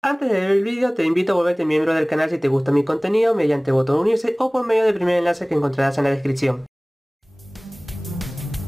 Antes de ver el vídeo te invito a volverte miembro del canal si te gusta mi contenido mediante botón unirse o por medio del primer enlace que encontrarás en la descripción.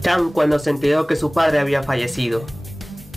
Chan cuando se enteró que su padre había fallecido.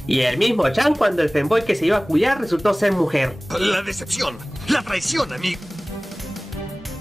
Y el mismo Chan cuando el fanboy que se iba a cuidar resultó ser mujer. La decepción, la traición, amigo.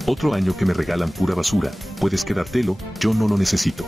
Otro año que me regalan pura basura. Puedes quedártelo, yo no lo necesito.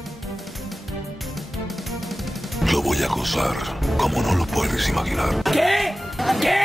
Lo voy a gozar, como no lo puedes imaginar. ¿Qué? ¿Qué?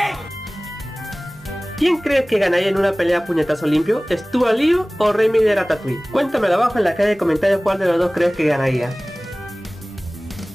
¿Quién crees que ganaría en una pelea a puñetazo limpio? ¿Stuart Liu o Remy de Ratatouille? Cuéntamelo abajo en la caja de comentarios cuál de los dos crees que ganaría.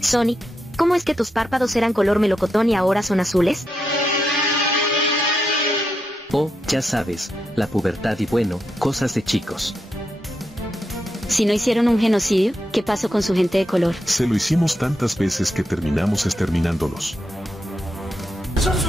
Sonic, ¿cómo es que tus párpados eran color melocotón y ahora son azules? Oh, ya sabes, la pubertad y bueno, cosas de chicos. Si no hicieron un genocidio, ¿qué pasó con su gente de color? Se lo hicimos tantas veces que terminamos exterminándolos. ¡Sos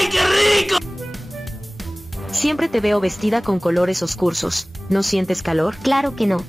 ¡Ay, qué rico! Siempre te veo vestida con colores oscuros. ¿No sientes calor? Claro que no.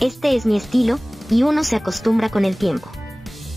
Este es mi estilo, y uno se acostumbra con el tiempo.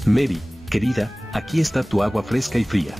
Mary, querida, aquí está tu agua fresca y fría.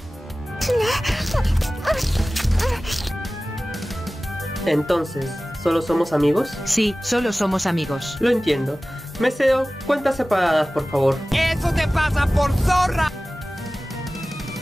Entonces, ¿solo somos amigos? Sí, solo somos amigos. Lo entiendo. Meseo, cuentas separadas, por favor. ¡Eso te pasa por zorra!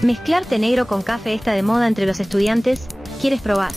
Mezclar té negro con café está de moda entre los estudiantes. ¿Quieres probar?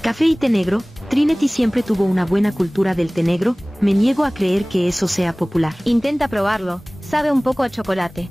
Café y té negro. Trinity siempre tuvo una buena cultura del té negro. Me niego a creer que eso sea popular. Intenta probarlo. Sabe un poco a chocolate.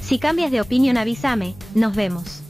Si cambias de opinión avísame. Nos vemos.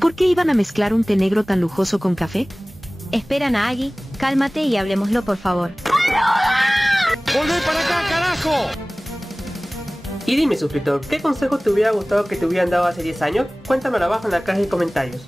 ¿Por qué iban a mezclar un té negro tan lujoso con café? Esperan a Aggie. Cálmate y hablemoslo por favor. ¡Volvé para acá, carajo! Y dime, suscriptor, ¿qué consejo te hubiera gustado que te hubieran dado hace 10 años? Cuéntamelo abajo en la caja de comentarios.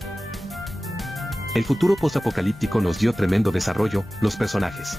El futuro postapocalíptico nos dio tremendo desarrollo, los personajes.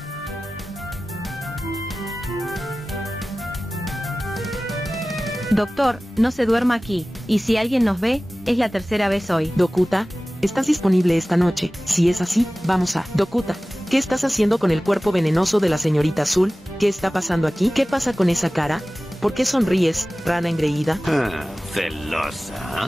Doctor, no se duerma aquí, y si alguien nos ve, es la tercera vez hoy. Dokuta, ¿estás disponible esta noche? Si es así, vamos a... Dokuta, ¿qué estás haciendo con el cuerpo venenoso de la señorita Azul? ¿Qué está pasando aquí? ¿Qué pasa con esa cara? ¿Por qué sonríes, rana engreída? Ah, ¿Celosa?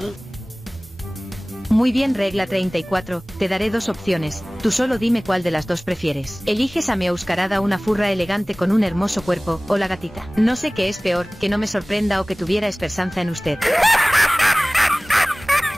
Muy bien, regla 34, te daré dos opciones, tú solo dime cuál de las dos prefieres. Eliges a mi auscarada una furra elegante con un hermoso cuerpo, o la gatita. No sé qué es peor, que no me sorprenda o que tuviera esperanza en usted.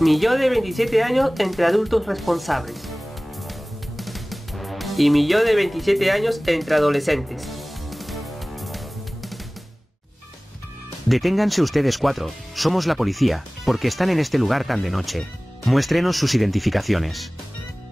Mi yo de 27 años entre adultos responsables. Y mi yo de 27 años entre adolescentes. Deténganse ustedes cuatro, somos la policía, porque están en este lugar tan de noche. Muéstrenos sus identificaciones.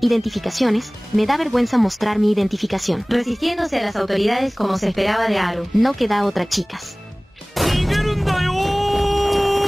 Identificaciones, me da vergüenza mostrar mi identificación. Resistiéndose a las autoridades como se esperaba de Aru. No queda otra, chicas.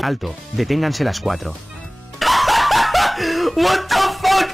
Alto, deténganse las cuatro. What the fuck?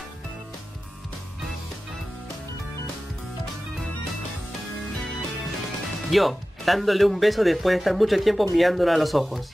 Yo, dándole un beso después de estar mucho tiempo mirándola a los ojos.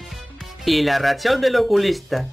Y la reacción del oculista.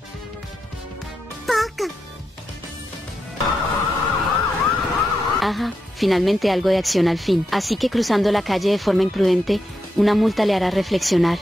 Ajá, finalmente algo de acción al fin. Así que cruzando la calle de forma imprudente, una multa le hará reflexionar.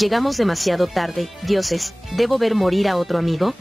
Llegamos demasiado tarde, dioses, ¿debo ver morir a otro amigo?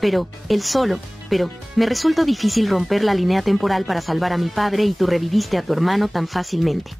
Pero, él solo, pero, me resultó difícil romper la línea temporal para salvar a mi padre y tú reviviste a tu hermano tan fácilmente.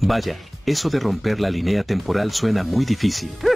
Vaya, eso de romper la línea temporal suena muy difícil.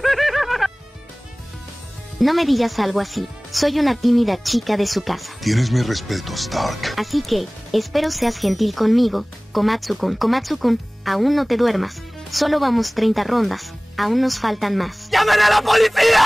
No me digas algo así, soy una tímida chica de su casa. Tienes mi respeto, Stark. Así que, espero seas gentil conmigo, Komatsu-kun. Komatsu-kun, aún no te duermas. Solo vamos 30 rondas, aún nos faltan más. ¡Llamen a la policía!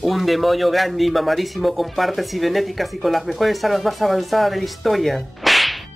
Un demonio grande y mamadísimo con partes cibernéticas y con las mejores armas más avanzadas de la historia.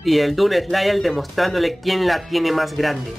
Y el Dune Slayer demostrándole quién la tiene más grande.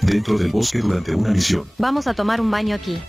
Dentro del bosque durante una misión. Vamos a tomar un baño aquí.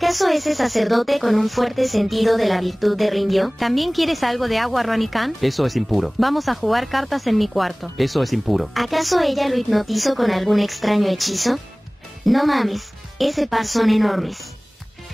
¿Acaso ese sacerdote con un fuerte sentido de la virtud de rindió? ¿También quieres algo de agua, Ronican? Eso es impuro. Vamos a jugar cartas en mi cuarto. Eso es impuro. ¿Acaso ella lo hipnotizó con algún extraño hechizo? No mames, ese par son enormes.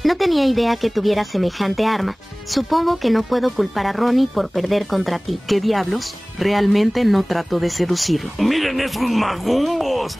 No tenía idea que tuviera semejante arma. Supongo que no puedo culpar a Ronnie por perder contra ti. ¿Qué diablos? Realmente no trato de seducirlo. ¡Miren esos magumbos!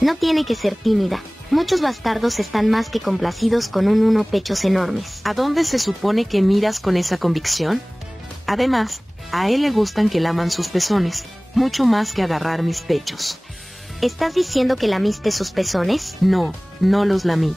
No tiene que ser tímida. Muchos bastardos están más que complacidos con un uno pechos enormes. ¿A dónde se supone que miras con esa convicción? Además, a él le gustan que laman sus pezones, mucho más que agarrar mis pechos. ¿Estás diciendo que lamiste sus pezones? No, no los lamí.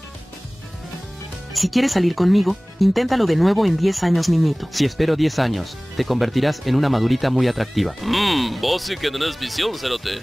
Si quieres salir conmigo, inténtalo de nuevo en 10 años, niñito. Si espero 10 años, te convertirás en una madurita muy atractiva. Mmm, vos sí que tenés visión, cerote.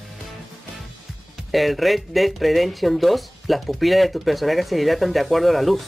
El Red Dead Redemption 2, las pupilas de tus personajes se dilatan de acuerdo a la luz.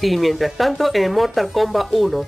Y mientras tanto, en Mortal Kombat 1,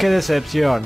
¡Qué decepción!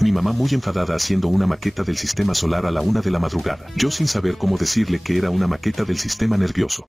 Mi mamá muy enfadada haciendo una maqueta del sistema solar a la una de la madrugada. Yo sin saber cómo decirle que era una maqueta del sistema nervioso.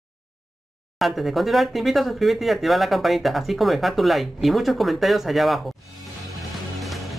Antes de continuar, te invito a suscribirte y activar la campanita, así como dejar tu like y muchos comentarios allá abajo.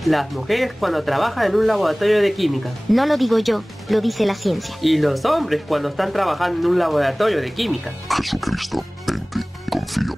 Las mujeres cuando trabajan en un laboratorio de química. No lo digo yo, lo dice la ciencia. Y los hombres cuando están trabajando en un laboratorio de química. Jesucristo, en ti confío.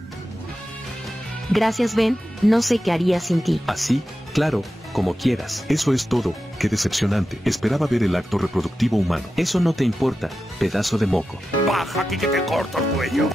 Gracias, Ben, no sé qué haría sin ti. Así, claro, como quieras. Eso es todo, qué decepcionante. Esperaba ver el acto reproductivo humano. Eso no te importa, pedazo de moco. Baja aquí que te corto el cuello.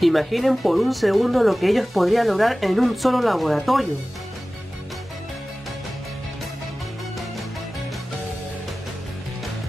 Imaginen por un segundo lo que ellos podrían lograr en un solo laboratorio.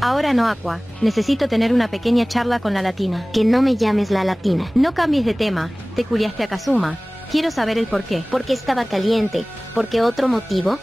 Ahora no, Aqua. Necesito tener una pequeña charla con la latina. Que no me llames la latina. No cambies de tema. Te culiaste a Kazuma. Quiero saber el por qué. Porque estaba caliente. ¿Porque otro motivo?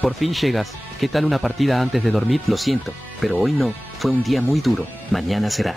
Por fin llegas. ¿Qué tal una partida antes de dormir? Lo siento, pero hoy no. Fue un día muy duro. Mañana será.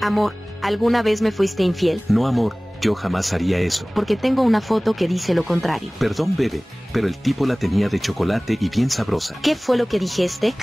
Amor, ¿alguna vez me fuiste infiel? No amor, yo jamás haría eso. Porque tengo una foto que dice lo contrario. Perdón bebé, pero el tipo la tenía de chocolate y bien sabrosa. ¿Qué fue lo que dijiste?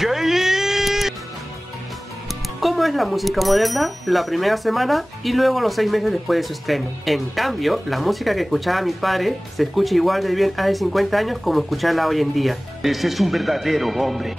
¿Cómo es la música moderna? La primera semana y luego los seis meses después de su estreno. En cambio, la música que escuchaba mi padre se escucha igual de bien hace 50 años como escucharla hoy en día. Ese es un verdadero hombre.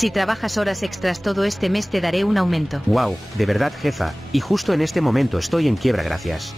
Si trabajas horas extras todo este mes te daré un aumento. Wow, de verdad jefa, y justo en este momento estoy en quiebra gracias.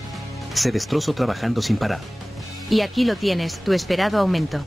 Se destrozó trabajando sin parar. Y aquí lo tienes, tu esperado aumento.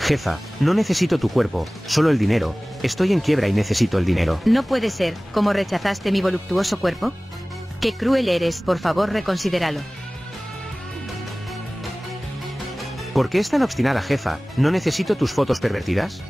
Jefa, no necesito tu cuerpo, solo el dinero. Estoy en quiebra y necesito el dinero. No puede ser, ¿cómo rechazaste mi voluptuoso cuerpo? Qué cruel eres, por favor reconsidéralo. ¿Por qué es tan obstinada jefa? ¿No necesito tus fotos pervertidas?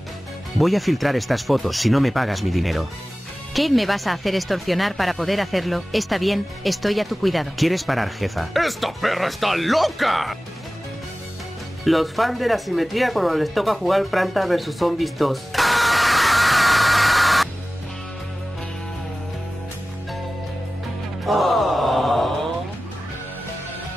Voy a filtrar estas fotos si no me pagas mi dinero. ¿Qué me vas a hacer extorsionar para poder hacerlo? Está bien, estoy a tu cuidado. ¿Quieres parar jefa? ¡Esta perra está loca! Los fans de la simetría cuando les toca jugar Planta vs Zombies 2.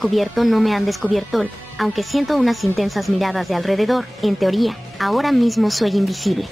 Descubierto, no me han descubierto, aunque siento unas intensas miradas de alrededor, en teoría, ahora mismo soy invisible.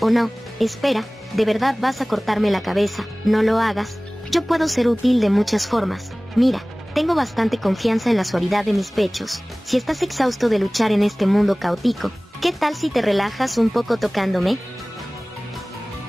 O no, espera, de verdad vas a cortarme la cabeza, no lo hagas, yo puedo ser útil de muchas formas, mira, tengo bastante confianza en la suavidad de mis pechos, si estás exhausto de luchar en este mundo caótico, ¿qué tal si te relajas un poco tocándome?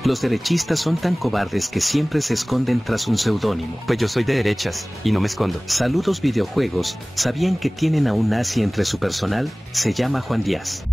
Los derechistas son tan cobardes que siempre se esconden tras un seudónimo. Pues yo soy de derechas, y no me escondo. Saludos videojuegos, ¿sabían que tienen a un nazi entre su personal? Se llama Juan Díaz.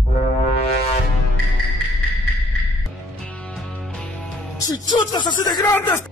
¡Si chutas así de grandes!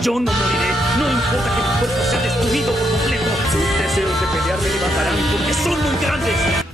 Yo no moriré, no importa que mi cuerpo sea destruido por completo. Sus deseos de pelear me levantarán porque son muy grandes.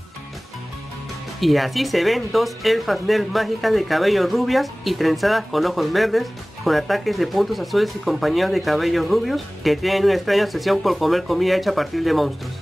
Y así se ven dos elfas nerds mágicas de cabello rubias y trenzadas con ojos verdes, con ataques de puntos azules y compañeros de cabellos rubios, que tienen una extraña obsesión por comer comida hecha a partir de monstruos.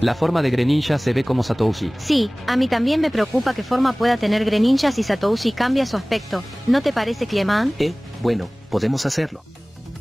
La forma de Greninja se ve como Satoushi. Sí, a mí también me preocupa qué forma pueda tener Greninja si Satoushi cambia su aspecto. ¿No te parece, Clement? Eh, bueno, podemos hacerlo.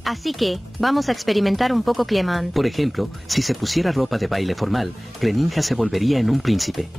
Así que, vamos a experimentar un poco, Clement. Por ejemplo, si se pusiera ropa de baile formal, Greninja se volvería en un príncipe.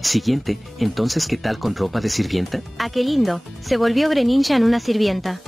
Siguiente, entonces ¿qué tal con ropa de sirvienta? Ah, qué lindo. Se volvió Greninja en una sirvienta.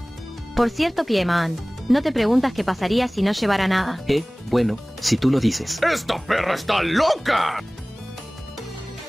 Por cierto, Clement, no te preguntas qué pasaría si no llevara nada. Eh, bueno, si tú lo dices. ¡Esta perra está loca!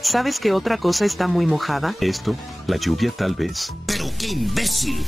¿Sabes que otra cosa está muy mojada? Esto, la lluvia tal vez. ¡Pero qué imbécil!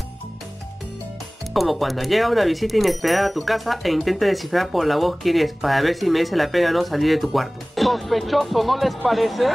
Como cuando llega una visita inesperada a tu casa e intenta descifrar por la voz quién es para ver si merece la pena o no salir de tu cuarto. Sospechoso, ¿no les parece?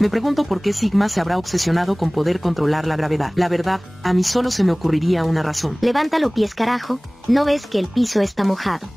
Me pregunto por qué Sigma se habrá obsesionado con poder controlar la gravedad. La verdad, a mí solo se me ocurriría una razón. Levanta los pies carajo, ¿no ves que el piso está mojado?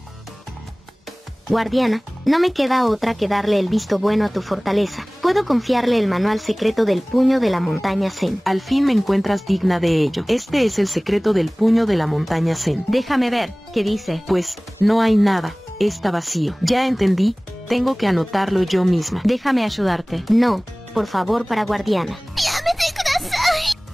Guardiana, no me queda otra que darle el visto bueno a tu fortaleza. Puedo confiarle el manual secreto del puño de la montaña Zen. Al fin me encuentras digna de ello. Este es el secreto del puño de la montaña Zen. Déjame ver, ¿qué dice? Pues, no hay nada, está vacío. Ya entendí, tengo que anotarlo yo misma. Déjame ayudarte. No, por favor para guardiana.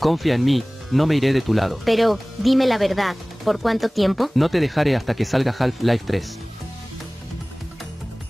Confía en mí, no me iré de tu lado. Pero, dime la verdad, ¿por cuánto tiempo? No te dejaré hasta que salga Half-Life 3.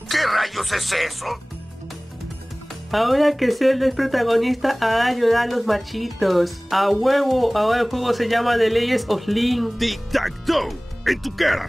¿Qué rayos es eso? Ahora que Zelda es protagonista, hará llorar a los machitos. A huevo, ahora el juego se llama The Legends of Link. Tic-tac-toe, en tu cara.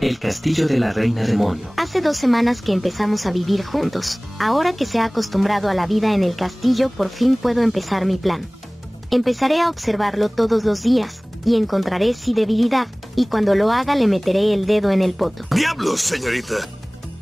El castillo de la reina demonio. Hace dos semanas que empezamos a vivir juntos. Ahora que se ha acostumbrado a la vida en el castillo, por fin puedo empezar mi plan. Empezaré a observarlo todos los días, y encontraré si debilidad, y cuando lo haga le meteré el dedo en el poto. ¡Diablos, señorita!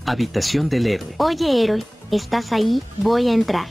Habitación del héroe. Oye, héroe, ¿estás ahí? Voy a entrar.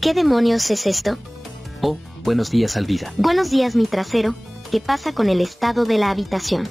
¿Qué demonios es esto? Oh, buenos días, Alvida. Buenos días, mi trasero. ¿Qué pasa con el estado de la habitación?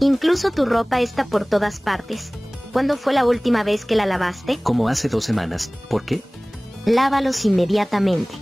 Incluso tu ropa está por todas partes. ¿Cuándo fue la última vez que la lavaste? Como hace dos semanas. ¿Por qué? Lávalos inmediatamente.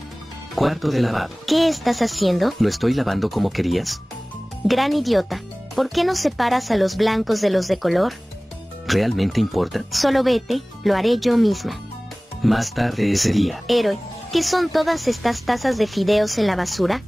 Cuarto de lavado. ¿Qué estás haciendo? ¿Lo estoy lavando como querías? Gran idiota. ¿Por qué no separas a los blancos de los de color? ¿Realmente importa? Solo vete, lo haré yo misma. Más tarde ese día. Héroe, ¿qué son todas estas tazas de fideos en la basura?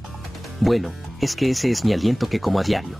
Bueno, es que ese es mi aliento que como a diario.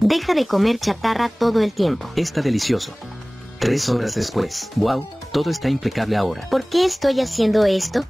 Deja de comer chatarra todo el tiempo. Está delicioso. Tres horas después. Wow, todo está impecable ahora. ¿Por qué estoy haciendo esto?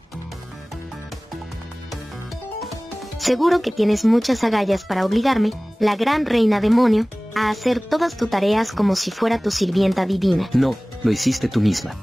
Seguro que tienes muchas agallas para obligarme, la gran reina demonio, a hacer todas tus tareas como si fuera tu sirvienta divina. No, lo hiciste tú misma.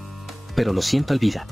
Pero lo siento, Alvida.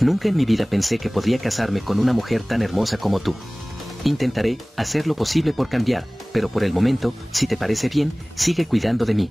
Nunca en mi vida pensé que podría casarme con una mujer tan hermosa como tú. Intentaré hacer lo posible por cambiar, pero por el momento, si te parece bien, sigue cuidando de mí.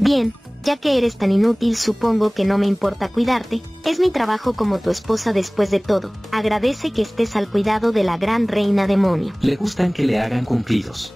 Bien, ya que eres tan inútil supongo que no me importa cuidarte, es mi trabajo como tu esposa después de todo. Agradece que estés al cuidado de la gran reina demonio. Le gustan que le hagan cumplidos.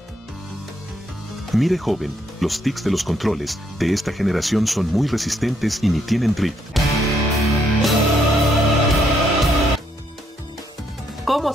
Mire joven, los tics de los controles de esta generación son muy resistentes y ni tienen drift.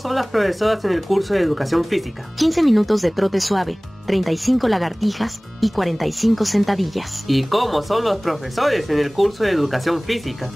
Son las profesoras en el curso de educación física? 15 minutos de trote suave, 35 lagartijas y 45 sentadillas. ¿Y cómo son los profesores en el curso de educación física?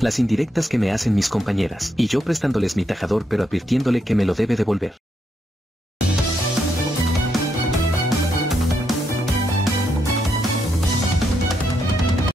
Las indirectas que me hacen mis compañeras, y yo prestándoles mi tajador pero advirtiéndole que me lo debe devolver.